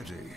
ready.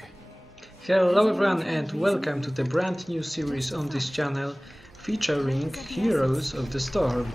Hello everyone and welcome to the brand new series on this channel featuring Heroes of the Storm.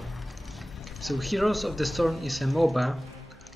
So Heroes of the Storm is a MOBA,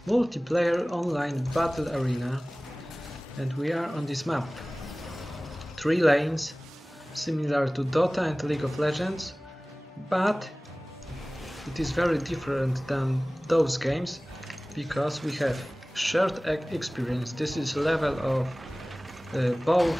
multiplayer online battle arena and we are on this map. Three lanes, similar to Dota and League of Legends, but it is very different than those games because we have shared experience. This is level of both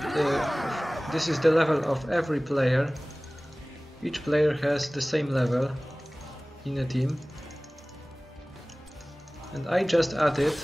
uh, this is the level of every player. Each player has the same level in a team. And I just added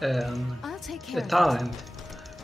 um, a talent.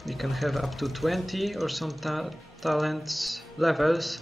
We can have up to 20 or some ta talents levels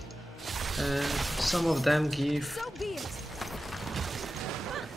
and some of them give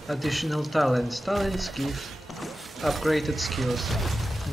additional talents. Talents give upgraded skills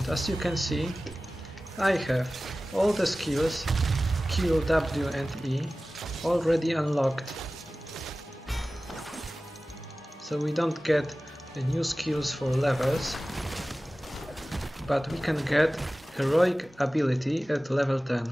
and as you can see I have all the skills Q, W and E already unlocked. So we don't get new skills for levels but we can get heroic ability at level 10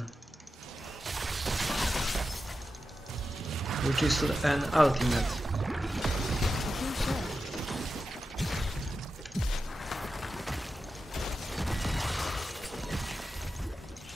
which is an ultimate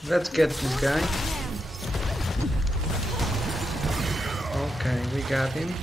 Let's get this guy. Okay, we got him.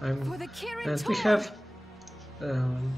I'm, and we have um,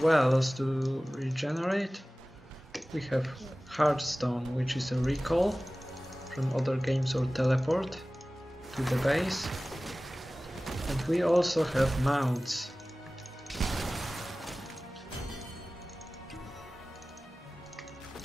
wells to regenerate. We have Hearthstone, which is a recall from other games or teleport to the base. And we also have mounts.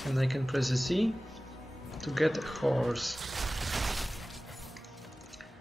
And I can press Z to get a horse.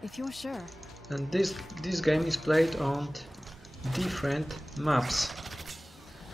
If you're sure. And this this game is played on different maps.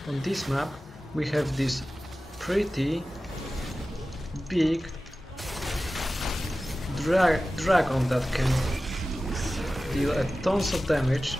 On this map we have this pretty big dra dragon that can deal a tons of damage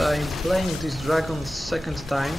I'm playing this dragon second time.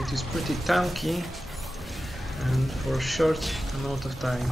It is pretty tanky and for a short amount of time.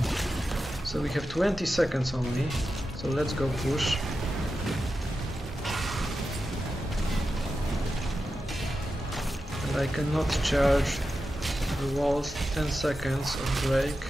So we have 20 seconds only, so let's go push. And I cannot charge the walls 10 seconds of break.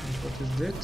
And what is it?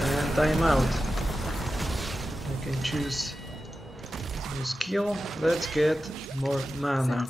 And I'm out. I can choose new skill. Let's get more mana.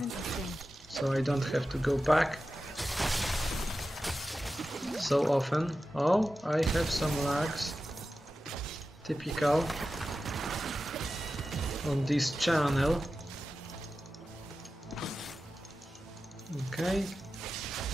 So I don't have to go back so often. Oh, I have some lags typical on this channel. Okay.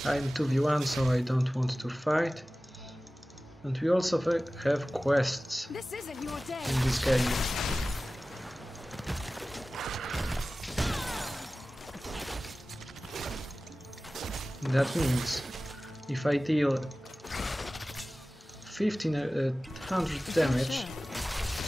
I'm 2v1 so I don't want to fight. And we also have quests this in this game. That means if I deal 1500 uh, damage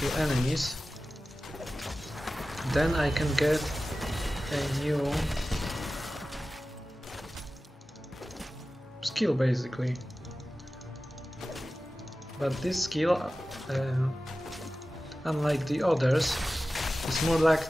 to enemies. Then I can get a new skill basically. But this skill uh, unlike the others is more like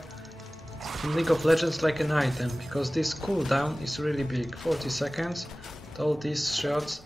in League of Legends like an item because this cooldown is really big. 40 seconds all these shots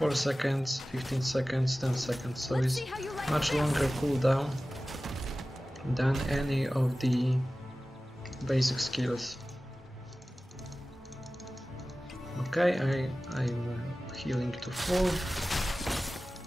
4 seconds, 15 seconds, 10 seconds, so it's much longer cooldown than any of the basic skills. Okay, I, I'm healing to full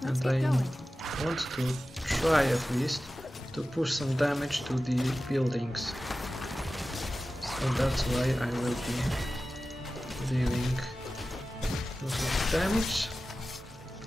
and I want to try at least to push some damage to the buildings. So that's why I will be dealing a lot of damage.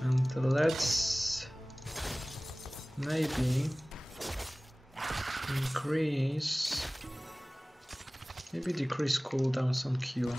And let's maybe increase maybe decrease cooldowns on Q.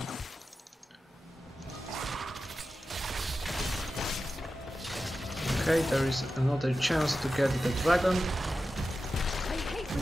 Okay, there is another chance to get the dragon.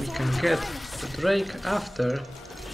We can get the Drake after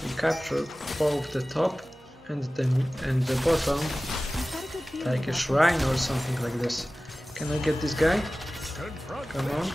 we capture both the top and the and the bottom, like a shrine or something like this. Can I get this guy? Come on.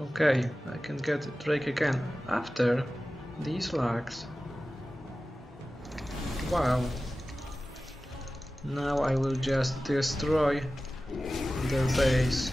Okay, I can get Drake again after these lags. Wow. Now I will just destroy their base.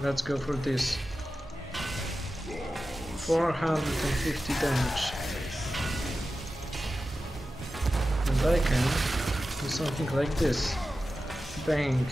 Let's go for this. 450 damage. And I can do something like this. Bang.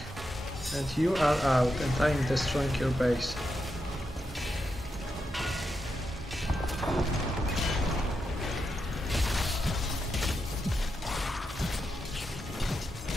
And you are out and I am destroying your base.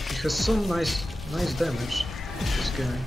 He has some nice nice damage, this guy.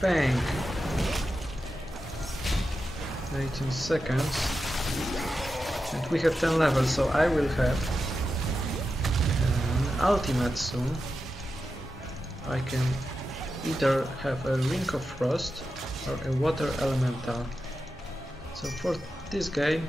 Bang! 18 seconds. And we have 10 levels, so I will have an ultimate soon. I can either have a Ring of Frost or a Water Elemental. So for this guy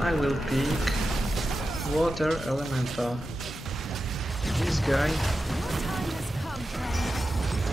I will pick Water Elemental. This guy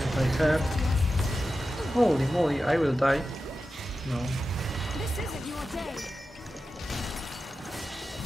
if I have Holy moly, I will die. No.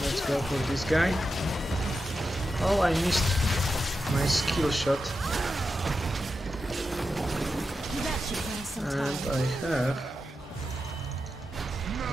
Let's go for this guy. Oh, I missed my skill shot. And I have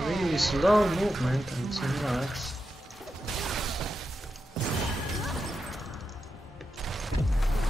really slow movement and some lags.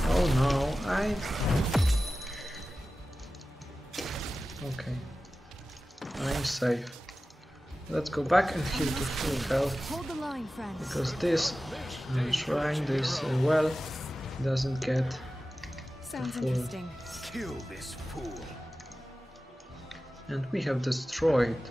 Oh no, I... Okay. I'm safe. Let's go back and heal to full health. Because this uh, shrine, this uh, well, doesn't get Sounds full. interesting. Kill this fool. And we have destroyed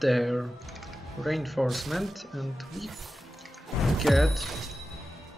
their reinforcement and we get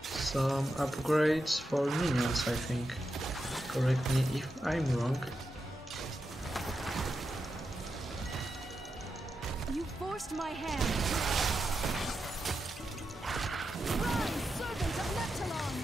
some upgrades for minions I think. Correct me if I'm wrong. Forced my hand. Rise, servant of Neptulon!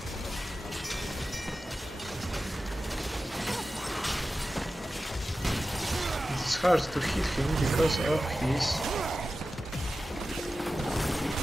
It's hard to hit him because of his...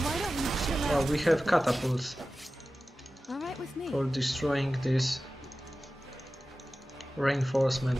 Why don't you chill Well, we have catapults All right with me. for destroying this reinforcement.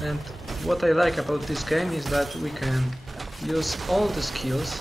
And what I like about this game is that we can use all the skills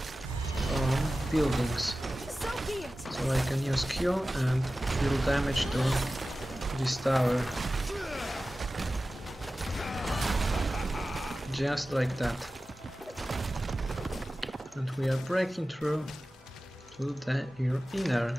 on buildings. So I can use Q and deal damage to this tower. Just like that. And we are breaking through to the inner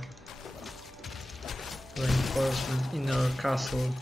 reinforcement, inner castle.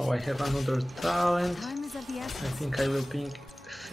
Oh, I have another talent. Time is of the I think I will pick.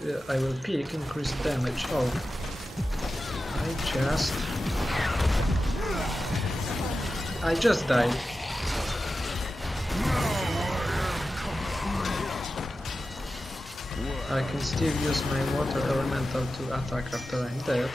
Uh, I will pick increased damage. Oh, I just. I just died. I can still use my water elemental to attack after I'm dead,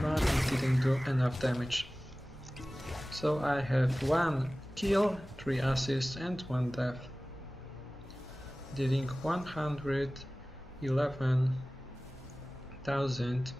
but it didn't do enough damage. So I have one kill, three assists, and one death dealing 111,000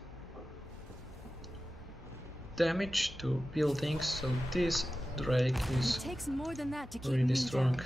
damage to buildings, so this Drake is takes more than that to keep really strong. down.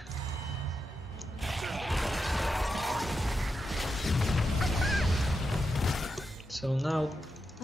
So now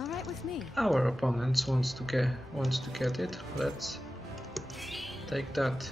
All right with me. our opponent wants to get wants to get it. Let's take that.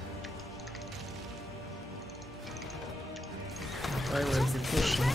I will be pushing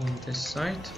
on this side.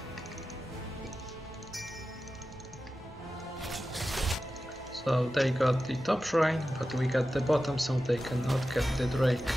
So they got the top shrine, but we got the bottom, so they cannot get the Drake.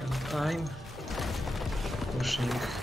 And I'm pushing in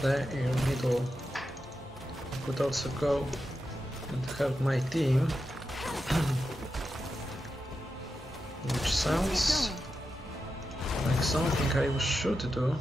the air middle. I could also go and help my team, which sounds like something I should do.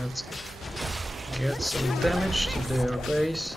Let's get some damage to their base.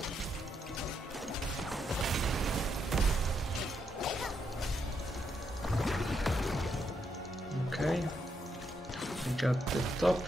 We got the top.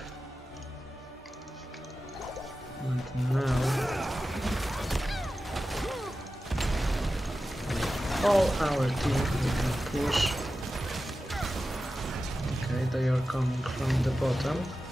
And now all our team we can push. Okay, they are coming from the bottom.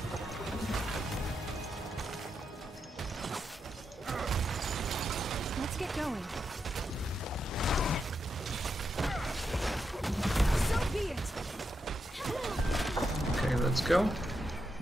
Let's go.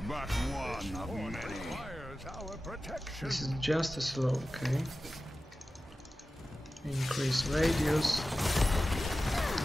But one of many requires our protection. This is just a slow, okay. Increase radius.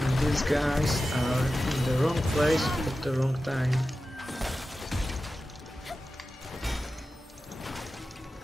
And these guys are in the wrong place at the wrong time.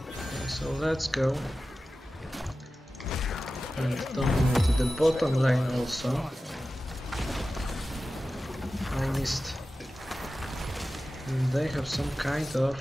Okay, so let's go. And dominate the bottom lane also. I missed. And they have some kind of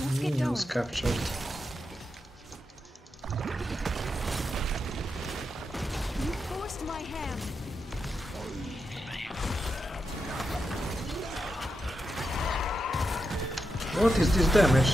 Let's get going. minions captured. You forced my hand. What is this damage?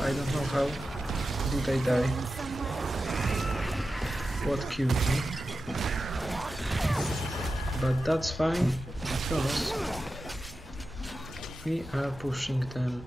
I don't know how did I die. What killed me. But that's fine because we are pushing them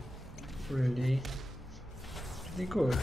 really, really good.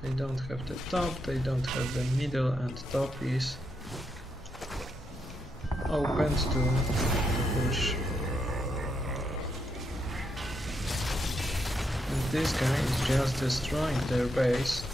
They don't have the top, they don't have the middle and top is open to, to push. And this guy is just destroying their base.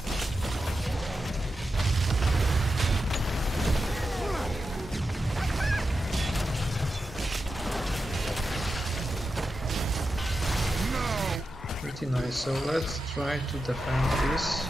Pretty nice, so let's try to defend this.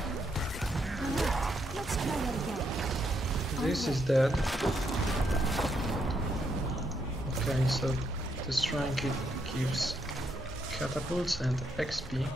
This is dead. Okay, so destroying it gives catapults and XP.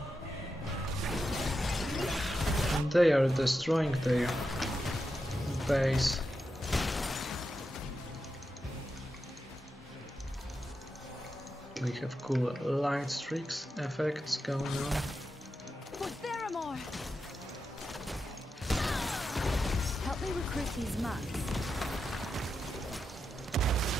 And they are destroying their base. We have cool light streaks effects going on. For. Help me recruit these monks.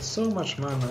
Get so much mana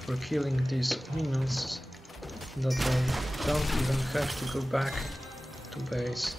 for killing these minions that I don't even have to go back to base.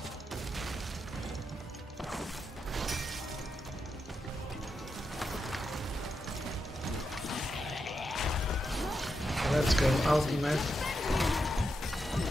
Let's go ultimate.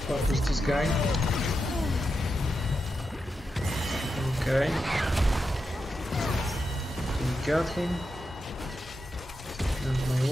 Focus this guy. Okay. We got him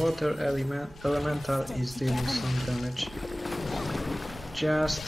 water element elemental is dealing some damage. Just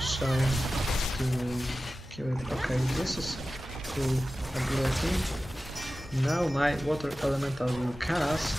so to kill it. Okay, this is cool ability. Now my water elemental will cast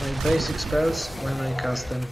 my basic spells when I cast them.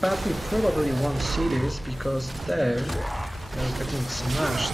But we probably won't see this because there they're getting smashed.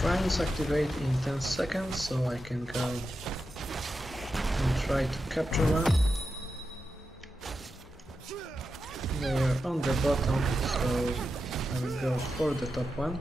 Shrines activate in 10 seconds, so I can go and try to capture one. They are on the bottom, so I will go for the top one.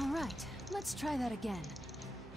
Alright, let's try that again.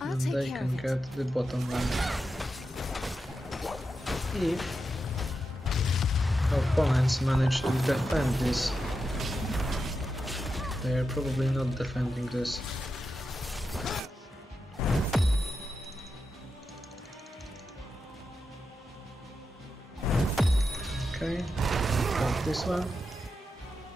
I'll and take they care can of it. get the bottom one. If opponents manage to defend this, they are probably not defending this. Okay, got this one.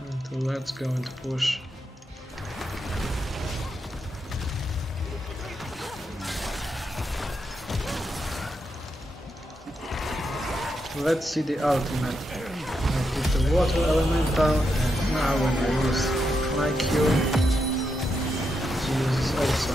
And let's go and push. Let's see the ultimate. I put the water elemental and now when I use my cure, she uses also.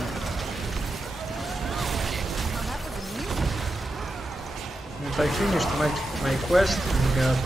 And I finished my, my quest and got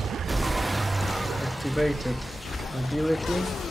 activated ability.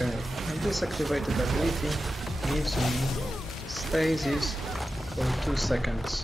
Okay, and this activated ability gives me stasis for 2 seconds,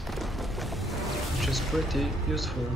which is pretty useful.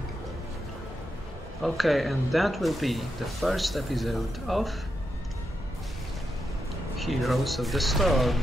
Okay, and that will be the first episode of Heroes of the Storm.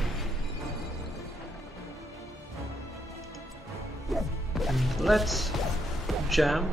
And let's jump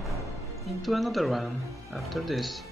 into another one after this.